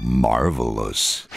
Marvelous.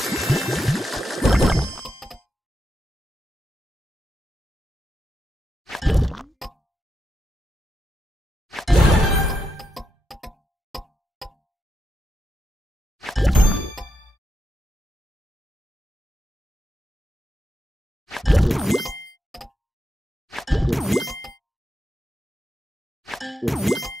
What?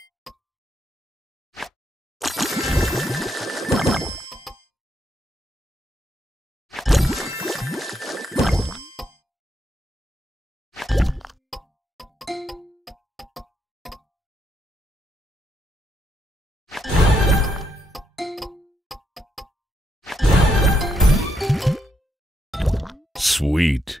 Sweet.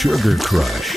Sugar Crush.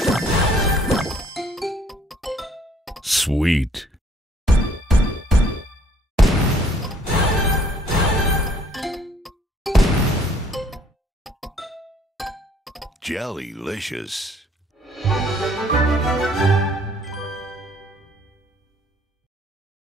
Sweet. Jellylicious.